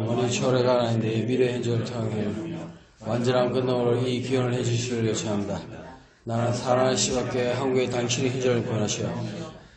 우리 초래가는 내 미래 현재를 통해 완전한 끝남으로 이 기원을 해주시기를 요청합니다. 나는 사랑하는 시밖에 한국의 당신의 현재를 권하시어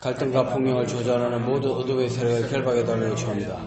갈등과 폭력을 조절하는 모든 어둠의 세력을 결박해 달라 요청합니다.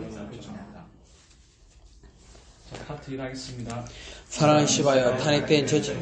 사랑하는 시바여 탄핵된 저제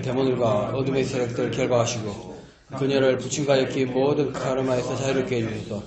데몬들과 어둠의 세력들을 결박하시고 그녀를 엮인 모든 카르마에서 자유롭게 해주소서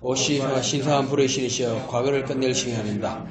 오시와 신성한 불의 신이시여 과거를 끝낼 시간입니다.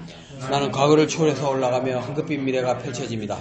나는 과거를 초월해서 올라가며 황급빛 미래가 펼쳐집니다.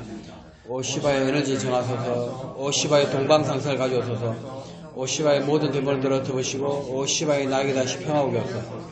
오시바의 에너지 정하소서 오시바의 동방상사를 가져오소서 오시바의 모든 데몬들을 덮으시고 오시바의 나에게 다시 평화오게 하소서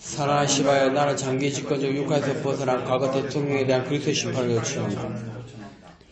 사랑하는 시바여 나는 장기 집권적 육화에서 벗어난 과거 대통령에 대한 그리스도 심판을 요청합니다.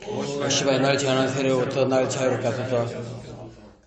오 시바여 날 제한한 세력부터 날 자유롭게 하소서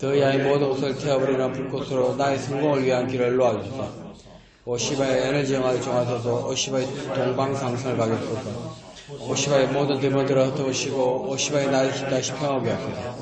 더 야의 모든 옷을 태워버리는 불꽃으로 나의 성공을 위한 길을 놓아주소서. 오 시바의 에너지 영화를 정하소서. 오 시바의 동방상승을 가져소서. 오 시바의 모든 데몬들을 흩어보시고 오 시바의 나의 다시 평화하게 하소서.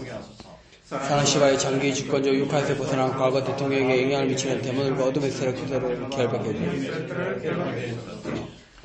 사랑 시바의 장기 집권적 육화에서 벗어난 과거 대통령에게 영향을 미치는 데몬들과 어둠의 세력들을 결박해 주소서.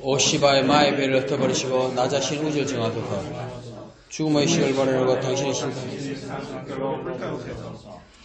오 시바의 마의 배를 흩어버리시고 나 자신 우주를 정하소서 죽음의 식을 버리고 당신의 신상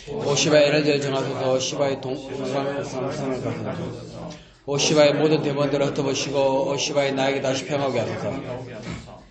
오 시바의 에너지를 정하소서 오 시바의 동방상상을 가소서 오 시바의 모든 대본들을 흩어보시고 오 시바의 나에게 다시 평하게 하소서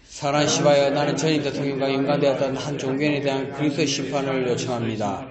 사랑 시바여 나는 전임 대통령과 연관되었던 한 종교인에 대한 그리스도의 심판을 요청합니다.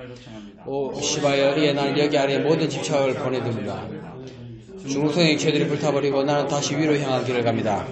오 시바여 이에 나는 여기 아래 모든 집착을 보내듭니다. 중성의 죄들이 불타버리고 나는 다시 위로 향한 길을 갑니다.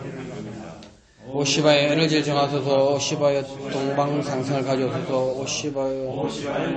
오 시바의 에너지를 정하소서 오 시바의 동방상승을 가져오소서 오 시바의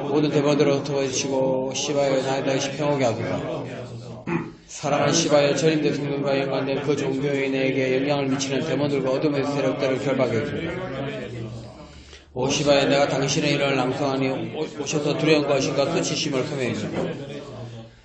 모든 대본들을 흩어보시고 오 시바의 나에 다시 평하게 하소서. 사랑하는 시바의 전임 대통령과 연관된 그 종교인에게 영향을 미치는 데몬들과 어둠의 세력들을 결박해 줍니다. 오 시바의 내가 당신의 일을 낭송하니 오- 오셔서 두려움과 신과 수치심을 소명해 주고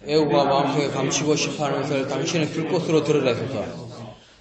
애우가 마음속에 감추고 싶어하는 것을 당신의 불꽃으로 드러내소서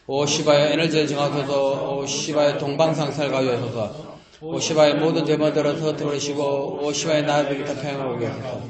오 시바의 에너지를 정하소서 오 시바의 동방상사를 가져오소서 오 시바의 모든 데몬들을 터뜨리시고 오 시바의 나를 다 평행하게 하소서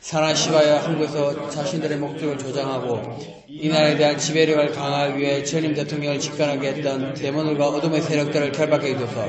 사나 시바야 한국에서 자신들의 목적을 조장하고 이 나라에 대한 지배력을 강화하기 위해 전임 대통령을 집권하게 했던 데몬들과 어둠의 세력들을 결박해 주소서.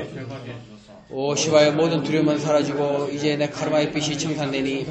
오 시바의 모든 두려움은 사라지고 이제 내 카르마의 빛이 청산되니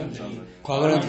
과거는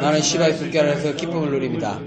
나는 시바의 숨결 안에서 기쁨을 누립니다.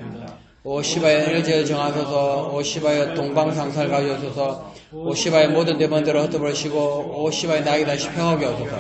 오 시바의 에너지를 정하소서 오 시바의 동방상사를 가져오소서 오 시바의 모든 데몬들을 흩어버리시고 오 시바의 나에게 다시 평하게 하소서.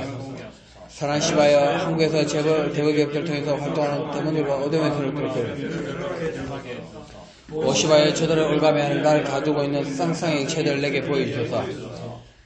사랑 시바여 한국에서 재벌 대거 기업들 통해서 활동하는 대문들과 어둠의 세력들을 오 시바여 저들을 올가매하는 나를 가두고 있는 쌍쌍의 영체들을 내게 보여주소서.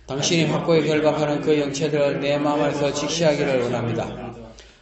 당신이 확고히 결박하는 그 영체들을 내 마음 안에서 직시하기를 원합니다.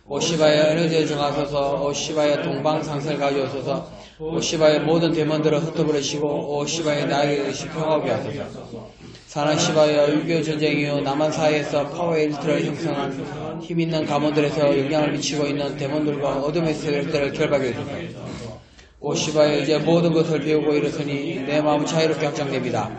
오 시바여 에너지를 정하소서 오 시바여 동방상승을 가져오소서 오 시바여 모든 데몬들을 흩어버리시고 오 시바여 나에게 평하게 하소서 사랑 시바여 6.25 전쟁 이후 남한 사이에서 파워의 일트를 형성한 힘있는 가문들에서 영향을 미치고 있는 데몬들과 어둠의 세력들을 결박해 주소서. 오 시바여 이제 모든 것을 배우고 일어서니 내 마음 자유롭게 확장됩니다.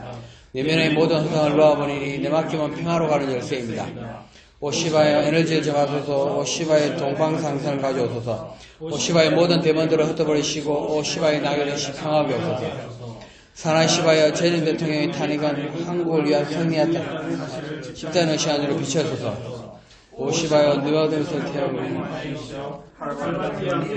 내면의 모든 허상을 놓아버리니 내 맡김은 평화로 가는 열쇠입니다. 오 시바의 에너지를 정하소서 오 시바의 동방상승을 가져오소서 오 시바의 모든 데몬들을 흩어버리시고 오 시바의 나게를 시평하게 하소서 사나 시바여 전임 대통령의 탄핵은 한국을 위한 승리였다. 10대는 시간으로 비춰소서. 오 시바여 누가 되서 태우고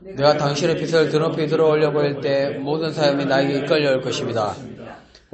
내가 당신의 빛을 드높이 들어올려 보일 때 모든 사람이 나에게 이끌려 올 것입니다.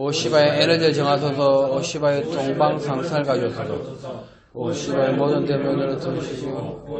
오 시바의 에너지를 정하소서. 오 시바의 동방상승을 가져오소서. 오 시바의 모든 대문을 들으시고